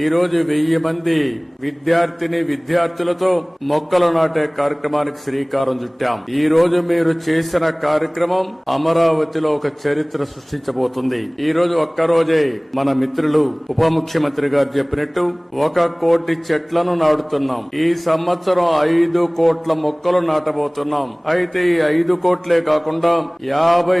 ఈరోజు వెయ్యి మంది విద్యార్థిని విద్యార్థులతో మొక్కలు నాటే కార్యక్రమానికి శ్రీకారం చుట్టాం. ఈ రోజు మీరు చేసిన కార్యక్రమం అమరావతిలో ఒక చరిత్ర సృష్టించబోతుంది. ఈ రోజు ఒక్క రోజే మన మిత్రులు ఉప ముఖ్యమంత్రి గారు చెప్పినట్టు ఒక కోటి చెట్లను నాటుతున్నాం. ఈ సంవత్సరం ఐదు కోట్ల మొక్కలు నాటబోతున్నాం. అయితే ఈ ఐదు కోట్లే కాకుండా యాభై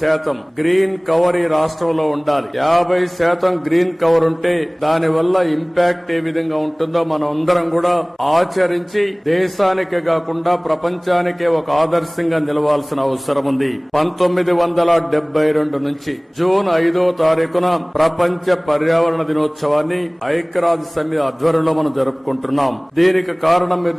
శాతం గ్రీన్ కవర్ ఈ రాష్ట్రంలో ఉండాలి. యాభై శాతం గ్రీన్ కవర్ ఉంటే దానివల్ల ఇంపాక్ట్ ఏ విధంగా ఉంటుందో మనం అందరం కూడా ఆచరించి దేశానికే కాకుండా ప్రపంచానికే ఒక ఆదర్శంగా నిలవాల్సిన అవసరం ఉంది. పంతొమ్మిది వందల డెబ్బై రెండు నుంచి జూన్ ఐదో తారీఖున ప్రపంచ పర్యావరణ దినోత్సవాన్ని ఐక్యరాజ్య సమితి ఆధ్వర్యంలో మనం జరుపుకుంటున్నాం. దీనికి కారణం మీరు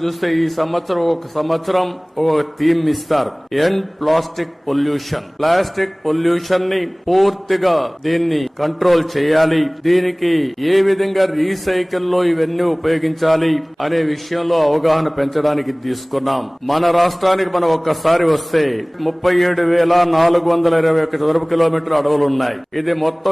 చూస్తే ఈ సంవత్సరం ఒక సంవత్సరం ఒక థీమ్ ఇస్తారు. End plastic pollution. ప్లాస్టిక్ పొల్యూషన్ని పూర్తిగా దీన్ని కంట్రోల్ చేయాలి. దీనికి ఏ విధంగా రీ లో ఇవన్నీ ఉపయోగించాలి అనే విషయంలో అవగాహన పెంచడానికి తీసుకున్నాం. మన రాష్ట్రానికి మనం ఒక్కసారి వస్తే ముప్పై ఏడు వేల నాలుగు వందల ఇరవై ఒక చదరపు కిలోమీటర్ అడవులు ఉన్నాయి ఇది మొత్తం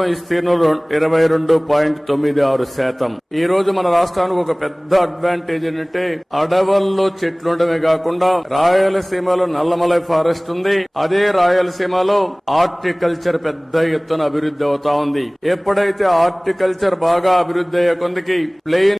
విస్తీర్ణం ఇరవై రెండు పాయింట్ తొమ్మిది ఆరు శాతం. ఈ రోజు మన రాష్ట్రానికి ఒక పెద్ద అడ్వాంటేజ్ ఏంటంటే అడవుల్లో చెట్లు ఉండడమే కాకుండా రాయలసీమలో నల్లమలై ఫారెస్ట్ ఉంది. అదే రాయలసీమలో ఆర్టికల్చర్ పెద్ద ఎత్తున అభివృద్ధి అవుతా ఉంది. ఎప్పుడైతే ఆర్టికల్చర్ బాగా అభివృద్ధి అయ్యే కొందికి ప్లెయిన్